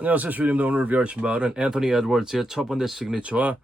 안녕하세요 주인님들. 오늘 리뷰할 신발은 앤토니 에드워즈의 첫 번째 시그니처와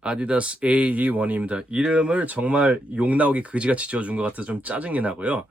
아디다스 AE1입니다. 이름을 정말 욕 나오게 그지같이 지어준 것 같아서 좀 짜증이 나고요.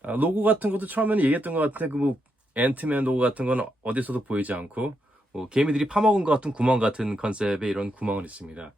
아, 로고 같은 것도 처음에는 얘기했던 것 같은데 그뭐 앤트맨 로고 같은 건 어디서도 보이지 않고 뭐 개미들이 파먹은 것 같은 구멍 같은 컨셉의 이런 구멍은 있습니다.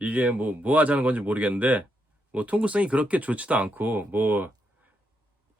이게 뭐 뭐 하자는 건지 모르겠는데 뭐 통구성이 그렇게 좋지도 않고 뭐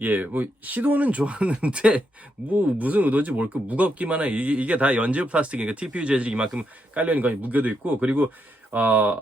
예, 뭐 시도는 좋았는데 뭐 무슨 의도인지 모르겠고 무겁기만 해. 이게, 이게 다 연질 플라스틱이니까 TPU 재질이 이만큼 깔려 있는 거 무게도 있고 그리고 어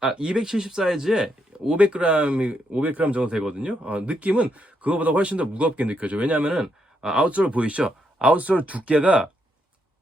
아, 270 사이즈에 500g 500g 정도 되거든요. 어, 느낌은 그거보다 훨씬 더 무겁게 느껴져. 왜냐면은 아, 아웃솔 보이시죠? 아웃솔 두께가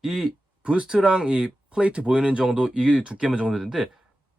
이 부스트랑 이 플레이트 보이는 정도 이게 두께만 정도 되는데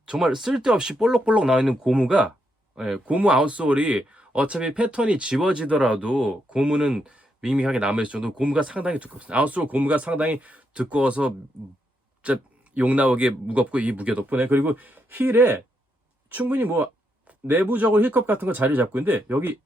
정말 쓸데없이 볼록볼록 나와 있는 고무가 예, 고무 아웃솔이 어차피 패턴이 지워지더라도 고무는 밍밍하게 남아있을 정도 고무가 상당히 두껍습니다. 아웃솔 고무가 상당히 두꺼워서 진짜 욕 나오게 무겁고 이 무게 덕분에 그리고 힐에 충분히 뭐 내부적으로 힐컵 같은 거 자리 잡고 있는데 여기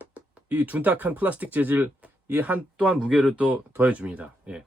이 둔탁한 플라스틱 재질 이 한 또한 무게를 또 더해줍니다. 예.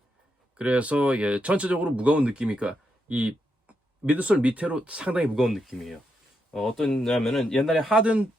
그래서 예 전체적으로 무거운 느낌이니까 이 미드솔 밑으로 상당히 무거운 느낌이에요. 어, 어떠냐면은 옛날에 하든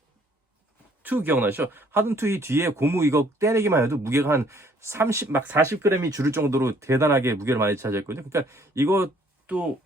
2 기억나시죠? 하든 2이 뒤에 고무 이거 떼내기만 해도 무게가 한 30, 막 40g이 줄을 정도로 대단하게 무게를 많이 차지했거든요. 그러니까 이것도,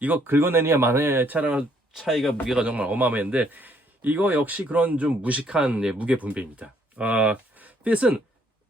이거 만의 차라, 차이가 무게가 정말 어마어마한데, 이거 역시 그런 좀 무식한 예, 무게 분배입니다. 아, 핏은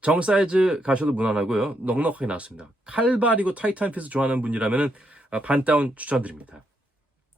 정 사이즈 가셔도 무난하고요. 넉넉하게 나왔습니다. 칼발이고 타이트한 핏을 좋아하는 분이라면은 아, 반다운 추천드립니다.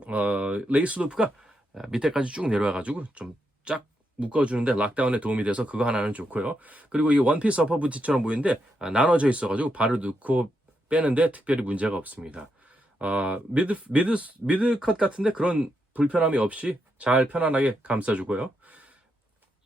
어, 레이스 루프가 아, 밑에까지 쭉 내려와가지고 좀쫙 묶어주는데 락다운에 도움이 돼서 그거 하나는 좋고요. 그리고 이 원피스 어퍼 부티처럼 보이는데 아, 나눠져 있어가지고 발을 넣고 빼는데 특별히 문제가 없습니다. 어, 미드 미드 미드 컷 같은데 그런 불편함이 없이 잘 편안하게 감싸주고요.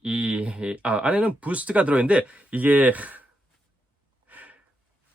이 아, 안에는 부스트가 들어있는데 이게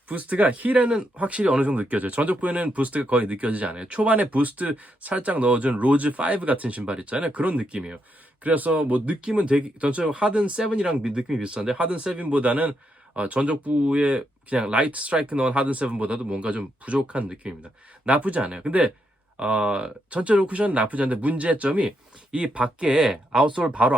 부스트가 힐에는 확실히 어느 정도 느껴져요. 전적부에는 부스트가 거의 느껴지지 않아요. 초반에 부스트 살짝 넣어준 로즈 5 같은 신발 있잖아요. 그런 느낌이에요. 그래서 뭐 느낌은 되게 전체적으로 하든 7이랑 느낌이 비슷한데 하든 7보다는 어, 전적부에 그냥 라이트 스트라이크 넣은 하든 7보다도 뭔가 좀 부족한 느낌입니다. 나쁘지 않아요. 근데 어, 전체적으로 쿠션은 나쁘지 않은데 문제점이 이 밖에 아웃솔 바로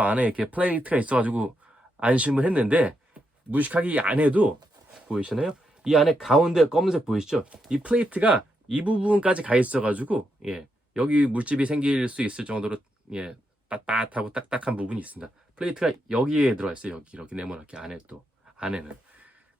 안에 이렇게 플레이트가 있어가지고 안심을 했는데 무식하게 이 안에도 보이시나요? 이 안에 가운데 검은색 보이시죠? 이 플레이트가 이 부분까지 가 있어가지고 예 여기 물집이 생길 수 있을 정도로 예 빳빳하고 딱딱한 부분이 있습니다. 플레이트가 여기에 들어가 있어요. 여기 이렇게 네모나게 안에 또 안에는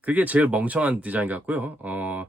그게 제일 멍청한 디자인 같고요. 어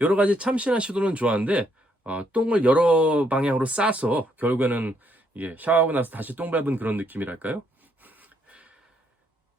여러 가지 참신한 시도는 좋았는데 어, 똥을 여러 방향으로 싸서 결국에는 예, 샤워하고 나서 다시 똥 밟은 그런 느낌이랄까요?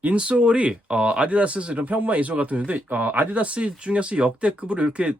인솔이 어, 아디다스 이런 평범한 인솔 같은 건데 어, 아디다스 중에서 역대급으로 이렇게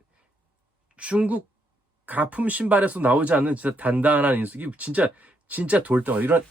중국 가품 신발에서 나오지 않는 진짜 단단한 인솔이 진짜 진짜 돌덩어 이런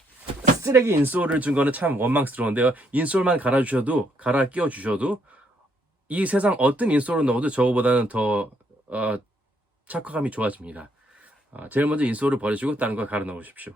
쓰레기 인솔을 준 거는 참 원망스러운데요. 인솔만 갈아주셔도 갈아 끼워 주셔도 이 세상 어떤 인솔을 넣어도 저거보다는 더 어, 착화감이 좋아집니다. 어, 제일 먼저 인솔을 버리시고 다른 걸 갈아 넣으십시오.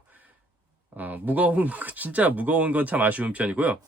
어, 무거운 진짜 무거운 건 참 아쉬운 편이고요.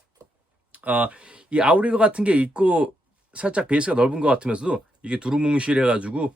어, 이 아우리거 같은 게 있고 살짝 베이스가 넓은 것 같으면서도 이게 두루뭉실해가지고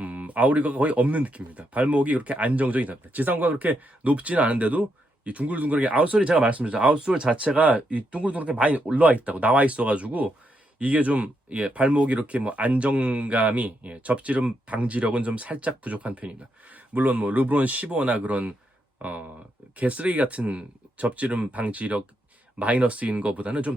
음, 아우리거가 거의 없는 느낌입니다. 발목이 그렇게 안정적이 됩니다. 지상과 그렇게 높지는 않은데도 이 둥글둥글하게 아웃솔이 제가 말씀드렸죠. 아웃솔 자체가 이 둥글둥글하게 많이 올라와 있다고 나와 있어가지고 이게 좀 예, 발목이 이렇게 뭐 안정감이 예, 접지름 방지력은 좀 살짝 부족한 편입니다. 물론 뭐 르브론 15나 그런 어 개쓰레기 같은 접지름 방지력 마이너스인 것보다는 좀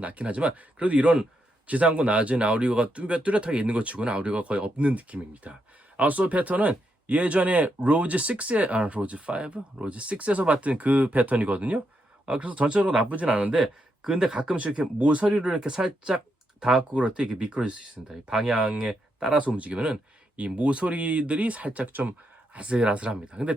낫긴 하지만 그래도 이런 지상고 낮은 아우리거가 뚜렷, 뚜렷하게 있는 것 치고는 아우리거가 거의 없는 느낌입니다. 아웃솔 패턴은 예전에 로즈 6에 아 로즈 5? 로즈 6에서 봤던 그 패턴이거든요. 아, 그래서 전체적으로 나쁘진 않은데 근데 가끔씩 이렇게 모서리를 이렇게 살짝 닿고 그럴 때 이게 미끄러질 수 있습니다. 이 방향에 따라서 움직이면은 이 모서리들이 살짝 좀 아슬아슬합니다. 근데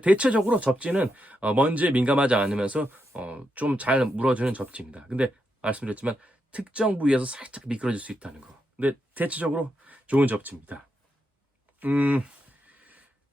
대체적으로 접지는 어, 먼지에 민감하지 않으면서 어, 좀 잘 물어주는 접지입니다. 근데 말씀드렸지만 특정 부위에서 살짝 미끄러질 수 있다는 거. 근데 대체적으로 좋은 접지입니다. 음,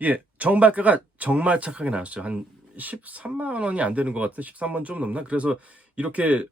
예, 정발가가 정말 착하게 나왔어요. 한 13만 원이 안 되는 것 같은 13만 좀 넘나? 그래서 이렇게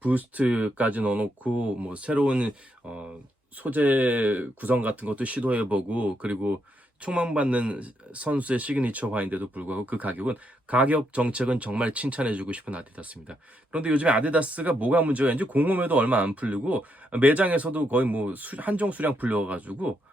부스트까지 넣어놓고 뭐 새로운 어, 소재 구성 같은 것도 시도해보고 그리고 총망받는 선수의 시그니처 화인데도 불구하고 그 가격은 가격 정책은 정말 칭찬해주고 싶은 아디다스입니다. 그런데 요즘에 아디다스가 뭐가 문제가 있는지 공홈에도 얼마 안 풀리고 매장에서도 거의 뭐 수- 한정 수량 풀려가지고 아,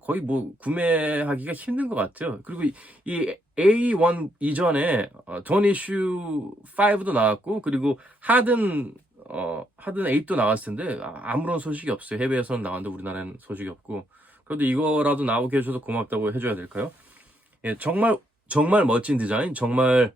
거의 뭐 구매하기가 힘든 것 같아요. 그리고 이- 이 A1 이전에 어, 돈 이슈 5도 나왔고 그리고 하든 어 하든 8도 나왔을 텐데 아, 아무런 소식이 없어요. 해외에서는 나왔는데 우리나라는 소식이 없고 그래도 이거라도 나오게 해줘서 고맙다고 해줘야 될까요? 예, 정말 정말 멋진 디자인, 정말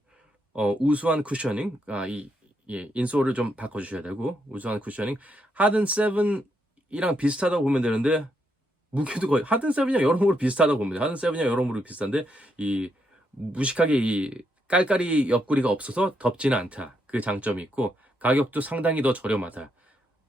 어, 우수한 쿠셔닝, 아, 이 예, 인솔을 좀 바꿔주셔야 되고 우수한 쿠셔닝. 하든 7이랑 비슷하다고 보면 되는데 무게도 거의 하든 7이랑 여러모로 비슷하다고 돼요. 하든 7이랑 여러모로 비슷한데 이 무식하게 이 깔깔이 옆구리가 없어서 덥지는 않다. 그 장점이 있고 가격도 상당히 더 저렴하다.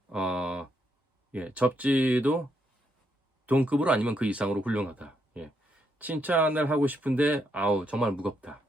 어, 예, 접지도 동급으로 아니면 그 이상으로 훌륭하다. 예. 칭찬을 하고 싶은데 아우 정말 무겁다.